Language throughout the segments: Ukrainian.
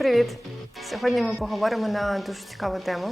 привіт! Сьогодні ми поговоримо на дуже цікаву тему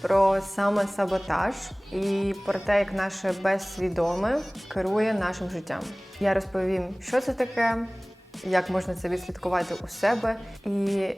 про самосаботаж і про те, як наше безсвідоме керує нашим життям. Я розповім, що це таке, як можна це відслідкувати у себе, і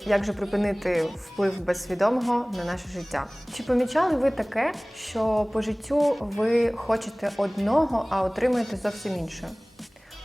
як же припинити вплив безсвідомого на наше життя. Чи помічали ви таке, що по життю ви хочете одного, а отримуєте зовсім інше?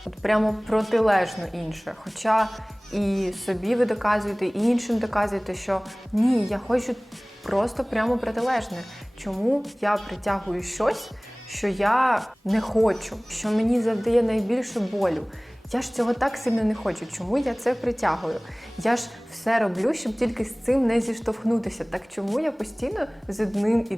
От прямо протилежно інше. Хоча і собі ви доказуєте, і іншим доказуєте, що ні, я хочу просто прямо протилежне. Чому я притягую щось, що я не хочу, що мені завдає найбільше болю? Я ж цього так сильно не хочу. Чому я це притягую? Я ж все роблю, щоб тільки з цим не зіштовхнутися. Так чому я постійно з одним і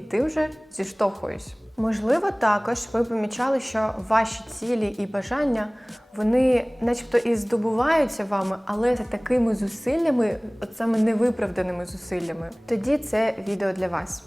тим же зіштовхуюсь? Можливо, також ви помічали, що ваші цілі і бажання вони, начебто, і здобуваються вами, але це такими зусиллями, от саме невиправданими зусиллями. Тоді це відео для вас.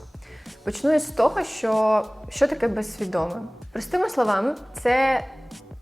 Почну з того, що що таке безсвідоме. Простими словами, це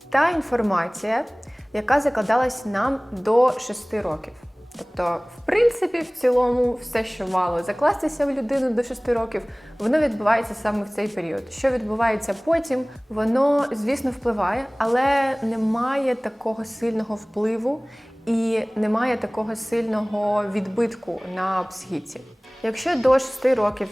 та інформація, яка закладалась нам до 6 років. Тобто, в принципі, в цілому, все, що мало закластися в людину до 6 років, воно відбувається саме в цей період. Що відбувається потім, воно, звісно, впливає, але немає такого сильного впливу і немає такого сильного відбитку на психіці. Якщо до 6 років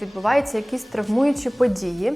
відбуваються якісь травмуючі події,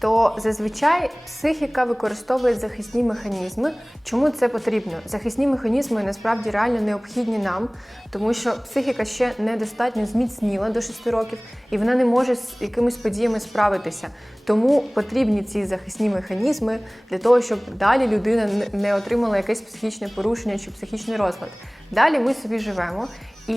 то зазвичай психіка використовує захисні механізми. Чому це потрібно? Захисні механізми насправді реально необхідні нам, тому що психіка ще недостатньо зміцніла до 6 років, і вона не може з якимись подіями справитися. Тому потрібні ці захисні механізми для того, щоб далі людина не отримала якесь психічне порушення чи психічний розлад. Далі ми собі живемо. І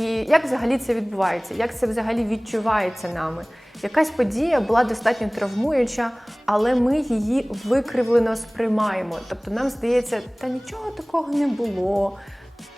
як взагалі це відбувається? Як це взагалі відчувається нами? Якась подія була достатньо травмуюча, але ми її викривлено сприймаємо. Тобто нам здається, та нічого такого не було,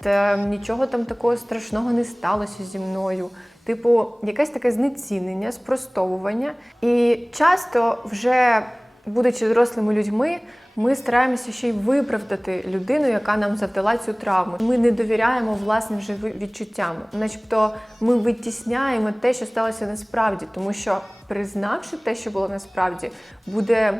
та нічого там такого страшного не сталося зі мною. Типу, якесь таке знецінення, спростовування. І часто, вже будучи дорослими людьми, ми стараємося ще й виправдати людину, яка нам завдала цю травму. Ми не довіряємо власним же відчуттям, начебто ми витісняємо те, що сталося насправді, тому що признавши те, що було насправді, буде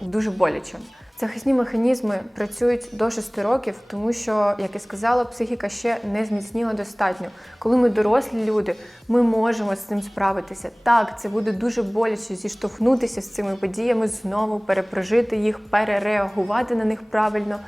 дуже боляче. Захисні механізми працюють до 6 років, тому що, як я сказала, психіка ще не зміцніла достатньо. Коли ми дорослі люди, ми можемо з цим справитися. Так, це буде дуже боляче зіштовхнутися з цими подіями, знову перепрожити їх, перереагувати на них правильно.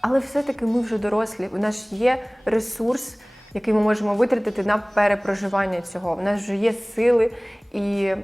Але все-таки ми вже дорослі. У нас є ресурс, який ми можемо витратити на перепроживання цього. У нас вже є сили і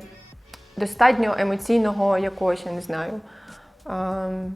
достатньо емоційного якогось, я не знаю. Ем,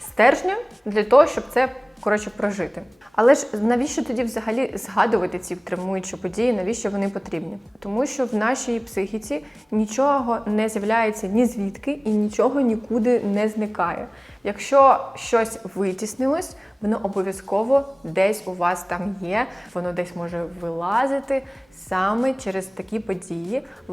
стержня для того, щоб це коротше прожити. Але ж навіщо тоді взагалі згадувати ці травмуючі події? Навіщо вони потрібні? Тому що в нашій психіці нічого не з'являється ні звідки і нічого нікуди не зникає. Якщо щось витіснилось, воно обов'язково десь у вас там є, воно десь може вилазити саме через такі події в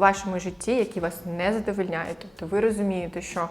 вашому житті, які вас не задовольняють. Тобто ви розумієте, що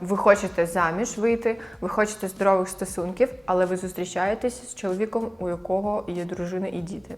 ви хочете заміж вийти, ви хочете здорових стосунків, але ви зустрічаєтесь з чоловіком, у якого є дружина і діти.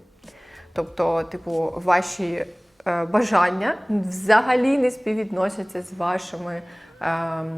Тобто, типу, ваші е, бажання взагалі не співвідносяться з вашими е,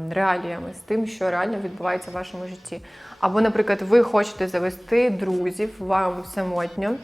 реаліями, з тим, що реально відбувається в вашому житті. Або, наприклад, ви хочете завести друзів, вам самотньо,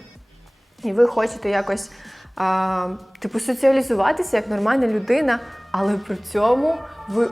і ви хочете якось а, типу соціалізуватися як нормальна людина, але при цьому ви.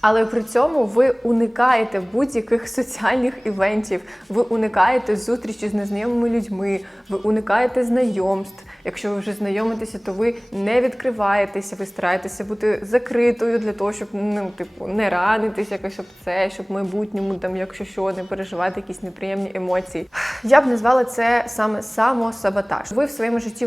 Але при цьому ви уникаєте будь-яких соціальних івентів, ви уникаєте зустрічі з незнайомими людьми, ви уникаєте знайомств. Якщо ви вже знайомитеся, то ви не відкриваєтеся, ви стараєтеся бути закритою для того, щоб ну, типу, не ранитися, якось щоб це, щоб в майбутньому, там, якщо що, не переживати якісь неприємні емоції. Я б назвала це саме самосаботаж. Ви в своєму житті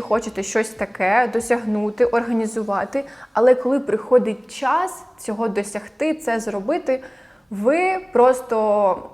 хочете щось таке досягнути, організувати, але коли приходить час цього досягти, це зробити, ви просто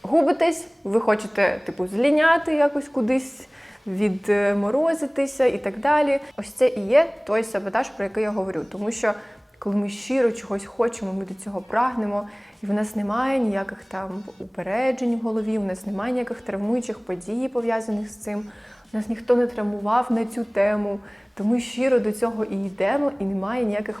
губитесь, ви хочете, типу, зліняти якось кудись відморозитися і так далі. Ось це і є той саботаж, про який я говорю. Тому що коли ми щиро чогось хочемо, ми до цього прагнемо, і в нас немає ніяких там упереджень в голові, у нас немає ніяких травмуючих подій пов'язаних з цим. Нас ніхто не травмував на цю тему, то ми щиро до цього і йдемо, і немає ніяких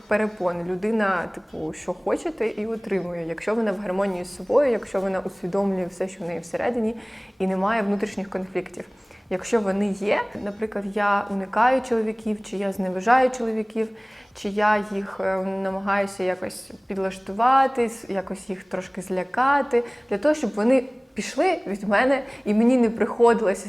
перепон. Людина, типу, що хочете, і отримує. Якщо вона в гармонії з собою, якщо вона усвідомлює все, що в неї всередині, і немає внутрішніх конфліктів. Якщо вони є, наприклад, я уникаю чоловіків, чи я зневажаю чоловіків, чи я їх е, намагаюся якось підлаштувати, якось їх трошки злякати, для того, щоб вони пішли від мене, і мені не приходилося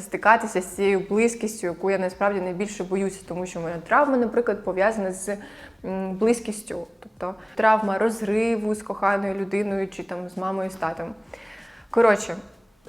стикатися з цією близькістю, яку я насправді найбільше боюся, тому що моя травма, наприклад, пов'язана з близькістю, тобто травма розриву з коханою людиною чи там з мамою з татом. Коротше,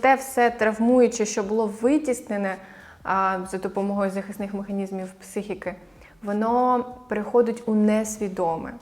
те все травмуюче, що було витіснене а, за допомогою захисних механізмів психіки, воно переходить у несвідоме.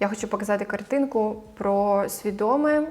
Я хочу показати картинку про свідоме,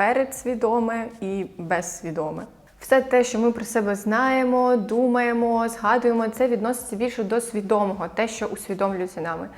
передсвідоме і безсвідоме. Все те, що ми про себе знаємо, думаємо, згадуємо, це відноситься більше до свідомого, те, що усвідомлюється нами.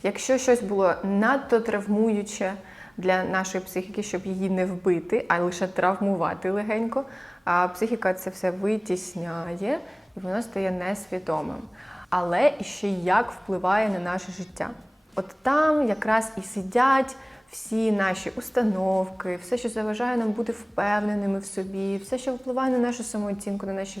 Якщо щось було надто травмуюче для нашої психіки, щоб її не вбити, а лише травмувати легенько, а психіка це все витісняє і воно стає несвідомим. Але ще як впливає на наше життя. От там якраз і сидять всі наші установки, все, що заважає нам бути впевненими в собі, все, що впливає на нашу самооцінку, на наші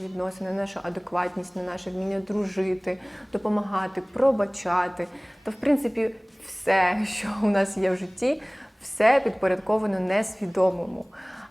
відносини, на нашу адекватність, на наше вміння дружити, допомагати, пробачати. То, в принципі, все, що у нас є в житті, все підпорядковано несвідомому.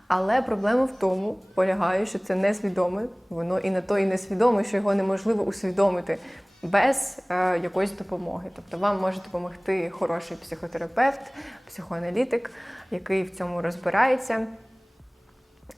Але проблема в тому полягає, що це несвідоме, воно і на то і несвідоме, що його неможливо усвідомити без е, якоїсь допомоги. Тобто вам може допомогти хороший психотерапевт, психоаналітик, який в цьому розбирається.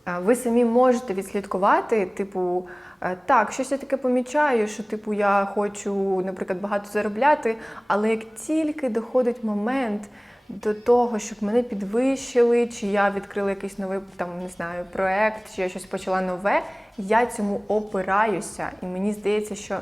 Е, Ви самі можете відслідкувати, типу, е, так, щось я таке помічаю, що типу я хочу, наприклад, багато заробляти, але як тільки доходить момент до того, щоб мене підвищили, чи я відкрила якийсь новий там не знаю проект, чи я щось почала нове, я цьому опираюся, і мені здається, що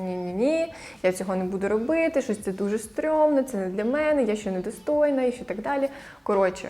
ні-ні ні, я цього не буду робити, щось це дуже стрьомно, це не для мене, я ще недостойна і що так далі. Коротше,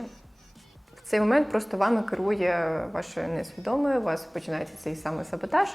в цей момент просто вами керує ваше несвідоме, у вас починається цей самий саботаж,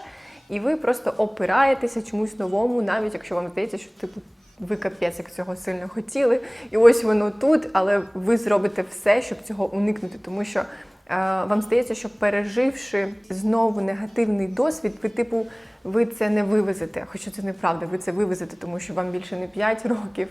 і ви просто опираєтеся чомусь новому, навіть якщо вам здається, що типу ви капець, як цього сильно хотіли, і ось воно тут, але ви зробите все, щоб цього уникнути, тому що. Вам здається, що переживши знову негативний досвід, ви типу ви це не вивезете. Хоча це неправда, ви це вивезете, тому що вам більше не 5 років,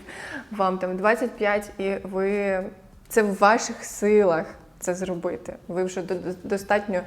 вам там 25, і ви це в ваших силах це зробити. Ви вже достатньо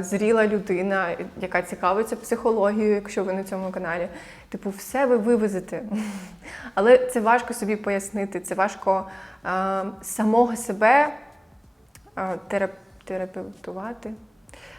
зріла людина, яка цікавиться психологією, якщо ви на цьому каналі. Типу, все ви вивезете. Але це важко собі пояснити, це важко а, самого себе терапевтувати терапевтувати.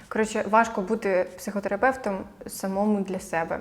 Коротше, важко бути психотерапевтом самому для себе.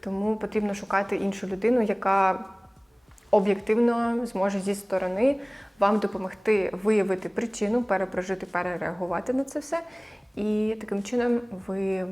Тому потрібно шукати іншу людину, яка об'єктивно зможе зі сторони вам допомогти виявити причину, перепрожити, перереагувати на це все. І таким чином ви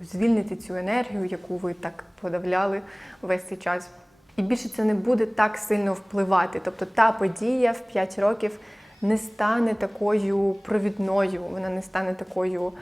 звільните цю енергію, яку ви так подавляли весь цей час. І більше це не буде так сильно впливати. Тобто та подія в 5 років не стане такою провідною, вона не стане такою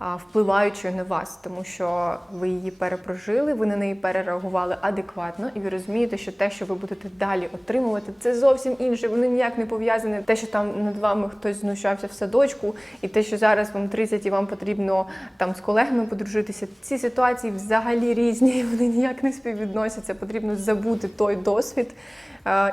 впливаючою на вас, тому що ви її перепрожили, ви на неї перереагували адекватно, і ви розумієте, що те, що ви будете далі отримувати, це зовсім інше. Воно ніяк не пов'язане. Те, що там над вами хтось знущався в садочку, і те, що зараз вам 30 і вам потрібно там з колегами подружитися. Ці ситуації взагалі різні, вони ніяк не співвідносяться. Потрібно забути той досвід.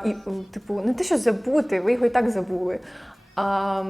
І, типу, не те, що забути, ви його і так забули, а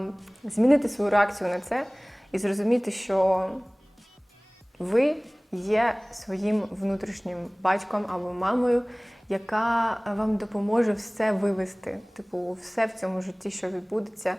змінити свою реакцію на це і зрозуміти, що ви є своїм внутрішнім батьком або мамою, яка вам допоможе все вивести. Типу, все в цьому житті, що відбудеться,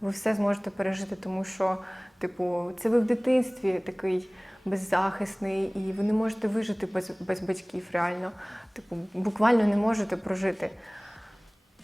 ви все зможете пережити, тому що, типу, це ви в дитинстві такий беззахисний, і ви не можете вижити без без батьків реально. Типу, буквально не можете прожити.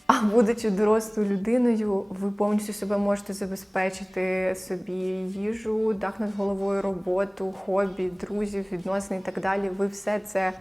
А будучи дорослою людиною, ви повністю себе можете забезпечити собі їжу, дах над головою, роботу, хобі, друзів, відносини і так далі. Ви все це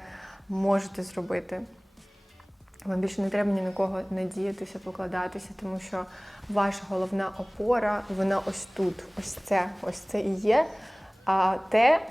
можете зробити. Вам більше не треба ні на кого надіятися, покладатися, тому що ваша головна опора, вона ось тут, ось це, ось це і є. А те,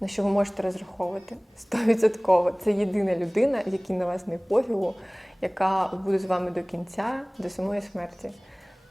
на що ви можете розраховувати, стовідсотково, це єдина людина, якій на вас не пофігу, яка буде з вами до кінця, до самої смерті.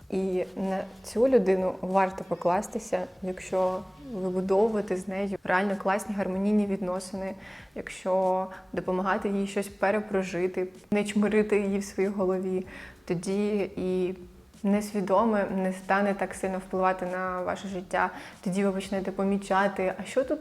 І на цю людину варто покластися, якщо вибудовувати з нею реально класні гармонійні відносини, якщо допомагати їй щось перепрожити, не чмирити її в своїй голові, тоді і несвідоме не стане так сильно впливати на ваше життя. Тоді ви почнете помічати, а що тут.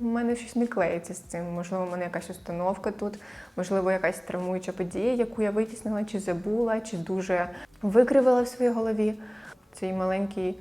У мене щось не клеїться з цим. Можливо, у мене якась установка тут, можливо, якась травмуюча подія, яку я витіснила, чи забула, чи дуже викривила в своїй голові. Цій маленькій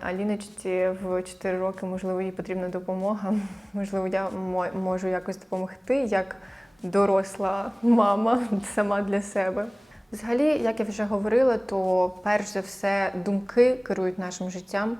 Аліночці в 4 роки, можливо, їй потрібна допомога. Можливо, я можу якось допомогти як доросла мама сама для себе. Взагалі, як я вже говорила, то перш за все думки керують нашим життям.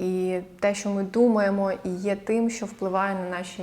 І те, що ми думаємо, і є тим, що впливає на наші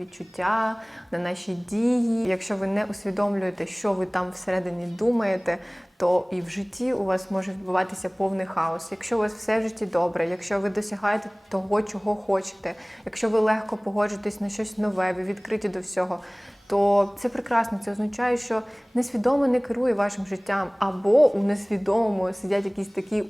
відчуття, на наші дії. Якщо ви не усвідомлюєте, що ви там всередині думаєте, то і в житті у вас може відбуватися повний хаос. Якщо у вас все в житті добре, якщо ви досягаєте того, чого хочете, якщо ви легко погоджуєтесь на щось нове, ви відкриті до всього, то це прекрасно. Це означає, що несвідомо не керує вашим життям, або у несвідомому сидять якісь такі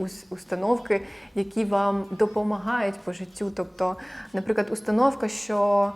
установки, які вам допомагають по життю. Тобто, наприклад, установка, що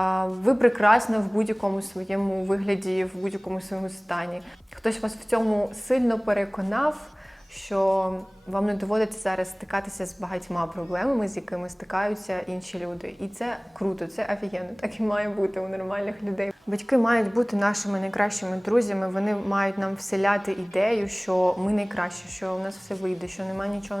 ви прекрасна в будь-якому своєму вигляді, в будь-якому своєму стані. Хтось вас в цьому сильно переконав, що вам не доводиться зараз стикатися з багатьма проблемами, з якими стикаються інші люди. І це круто, це офігенно. Так і має бути у нормальних людей. Батьки мають бути нашими найкращими друзями. Вони мають нам вселяти ідею, що ми найкращі, що у нас все вийде, що немає нічого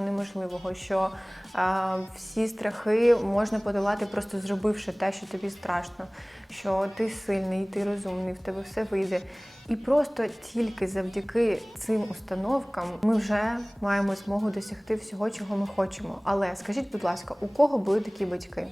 неможливого, що а, всі страхи можна подолати, просто зробивши те, що тобі страшно, що ти сильний, ти розумний, в тебе все вийде. І просто тільки завдяки цим установкам ми вже маємо змогу досягти всього, чого ми хочемо. Але скажіть, будь ласка, у кого були такі батьки?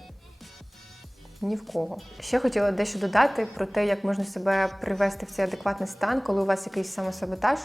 Ні в кого. Ще хотіла дещо додати про те, як можна себе привести в цей адекватний стан, коли у вас якийсь самосаботаж.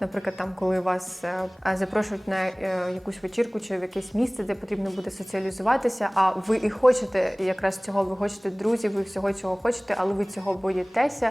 Наприклад, там, коли вас е, е, запрошують на е, якусь вечірку чи в якесь місце, де потрібно буде соціалізуватися, а ви і хочете якраз цього, ви хочете друзів, ви всього цього хочете, але ви цього боїтеся,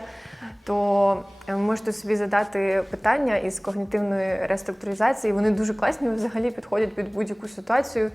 то можете собі задати питання із когнітивної реструктуризації. Вони дуже класні, взагалі підходять під будь-яку ситуацію,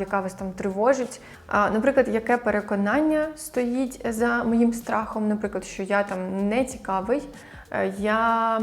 яка вас там тривожить. Наприклад, яке переконання стоїть за моїм страхом, наприклад, що я там не цікавий, е, я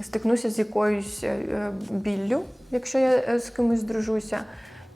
стикнуся з якоюсь е, е, біллю, якщо я з кимось дружуся,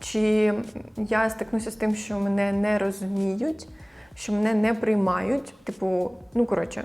чи я стикнуся з тим, що мене не розуміють. Що мене не приймають, типу, ну коротше,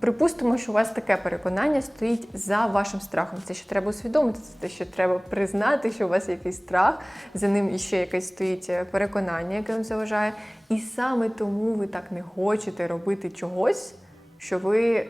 припустимо, що у вас таке переконання стоїть за вашим страхом. Це ще треба усвідомити, це що треба признати, що у вас якийсь страх, за ним іще якесь стоїть е, переконання, яке вам заважає. І саме тому ви так не хочете робити чогось, що ви,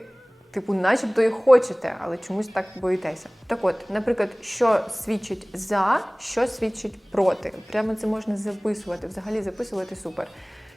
типу, начебто і хочете, але чомусь так боїтеся. Так от, наприклад, що свідчить за, що свідчить проти. Прямо це можна записувати, взагалі записувати супер.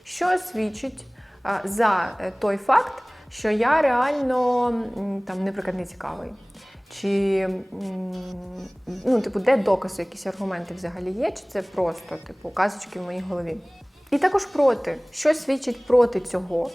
Що свідчить за е, той факт, що я реально там, наприклад, не цікавий. Чи ну, типу, де докази, якісь аргументи взагалі є, чи це просто типу казочки в моїй голові? І також проти. Що свідчить проти цього?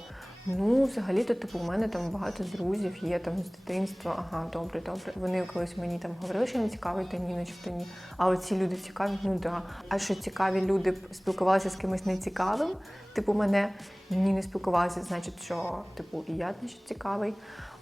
Ну, взагалі-то, типу, у мене там багато друзів є там з дитинства. Ага, добре, добре. Вони колись мені там говорили, що не цікавий, та ні, начебто ні. А оці люди цікаві, ну да. А що цікаві люди спілкувалися з кимось нецікавим? Типу, мене ні, не спілкувалися, значить, що типу, і я значить, цікавий.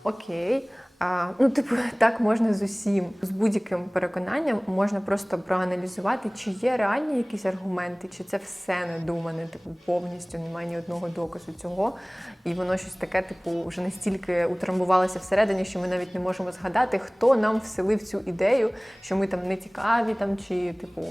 Окей. А, ну, типу, так можна з усім, з будь-яким переконанням можна просто проаналізувати, чи є реальні якісь аргументи, чи це все надумане, типу, повністю немає ні одного доказу цього. І воно щось таке, типу, вже настільки утрамбувалося всередині, що ми навіть не можемо згадати, хто нам вселив цю ідею, що ми там не цікаві, там, чи, типу,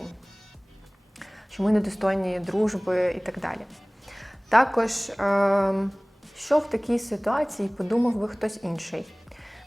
що ми недостойні дружби і так далі. Також, ем, що в такій ситуації подумав би хтось інший?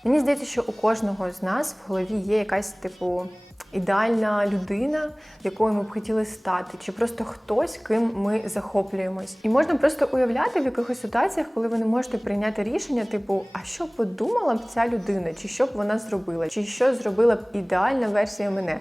Мені здається, що у кожного з нас в голові є якась типу ідеальна людина, якою ми б хотіли стати, чи просто хтось, ким ми захоплюємось. І можна просто уявляти в якихось ситуаціях, коли ви не можете прийняти рішення, типу, а що подумала б ця людина, чи що б вона зробила, чи що зробила б ідеальна версія мене.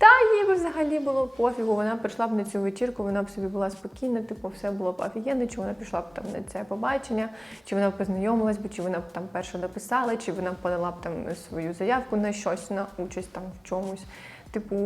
Та їй би взагалі було пофігу, вона прийшла б на цю вечірку, вона б собі була спокійна, типу, все було б офігенно, чи вона пішла б там на це побачення, чи вона б познайомилась би, чи вона б там перше написала, чи вона б подала б там свою заявку на щось, на участь там в чомусь. Типу,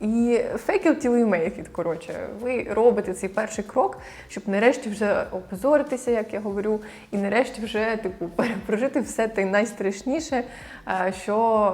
і fake it till you make it, коротше, ви робите цей перший крок, щоб нарешті вже опозоритися, як я говорю, і нарешті вже типу перепрожити все те найстрашніше, е, що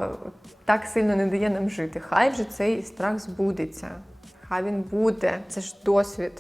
так сильно не дає нам жити. Хай вже цей страх збудеться. Хай він буде, це ж досвід.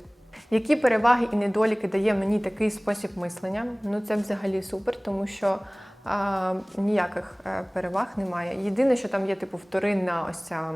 Які переваги і недоліки дає мені такий спосіб мислення? Ну це взагалі супер, тому що а, ніяких е, переваг немає. Єдине, що там є типу вторинна ось ця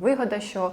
вигода, що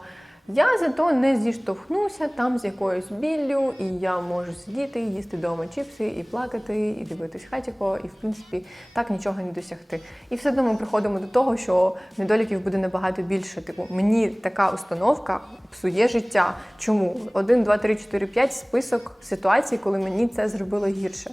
я зато не зіштовхнуся там з якоюсь біллю, і я можу сидіти, їсти вдома чіпси, і плакати, і дивитись хатіко, і в принципі так нічого не досягти. І все одно ми приходимо до того, що недоліків буде набагато більше. Типу, мені така установка псує життя. Чому? 1, 2, 3, 4, 5 список ситуацій, коли мені це зробило гірше.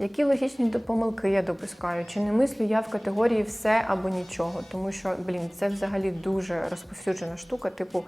Які логічні помилки я допускаю? Чи не мислю я в категорії все або нічого? Тому що, блін, це взагалі дуже розповсюджена штука. Типу,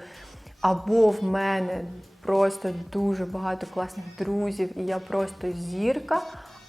або в мене просто дуже багато класних друзів, і я просто зірка,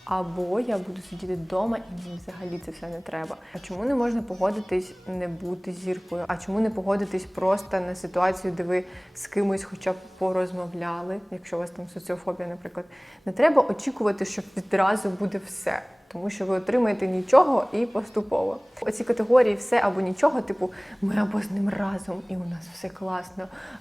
або я буду сидіти вдома і мені взагалі це все не треба. А чому не можна погодитись не бути зіркою? А чому не погодитись просто на ситуацію, де ви з кимось хоча б порозмовляли, якщо у вас там соціофобія, наприклад, не треба очікувати, що відразу буде все. Тому що ви отримаєте нічого і поступово. Оці категорії все або нічого, типу, ми або з ним разом, і у нас все класно,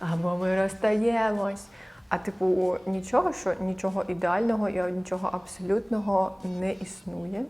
або ми розстаємось. А типу, нічого, що нічого ідеального і нічого абсолютного не існує.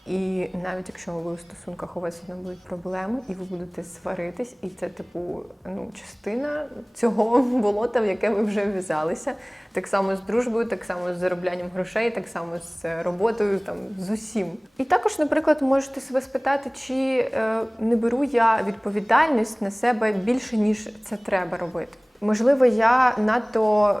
І навіть якщо ви у стосунках у вас одно будуть проблеми, і ви будете сваритись, і це, типу, ну, частина цього болота, в яке ви вже вв'язалися. Так само з дружбою, так само з зароблянням грошей, так само з роботою, там з усім. І також, наприклад, можете себе спитати, чи е, не беру я відповідальність на себе більше, ніж це треба робити. Можливо, я надто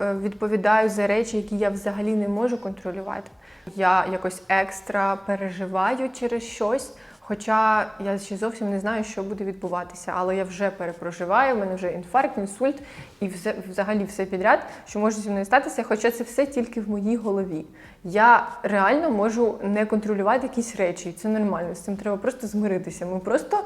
е, відповідаю за речі, які я взагалі не можу контролювати. Я якось екстра переживаю через щось, хоча я ще зовсім не знаю, що буде відбуватися, але я вже перепроживаю, в мене вже інфаркт, інсульт і взагалі все підряд, що може зі мною статися, хоча це все тільки в моїй голові. Я реально можу не контролювати якісь речі, і це нормально. З цим треба просто змиритися. Ми просто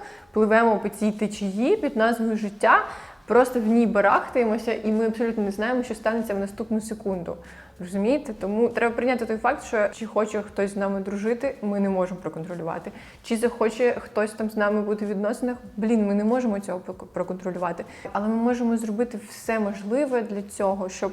пливемо по цій течії під назвою життя. Просто в ній барахтаємося, і ми абсолютно не знаємо, що станеться в наступну секунду. Розумієте? Тому треба прийняти той факт, що чи хоче хтось з нами дружити, ми не можемо проконтролювати. Чи захоче хтось там з нами бути в відносинах, блін, ми не можемо цього проконтролювати. Але ми можемо зробити все можливе для цього, щоб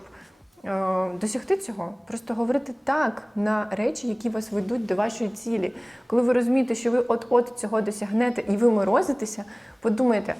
е, досягти цього. Просто говорити так на речі, які вас ведуть до вашої цілі. Коли ви розумієте, що ви от-от цього досягнете і ви морозитеся, подумайте, «М,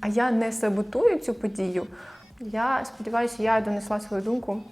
а я не саботую цю подію. Я сподіваюся, я донесла свою думку.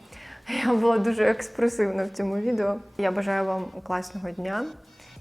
Я була дуже експресивна в цьому відео. Я бажаю вам класного дня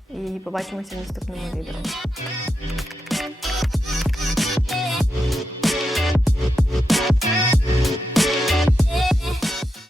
і побачимося в наступному відео.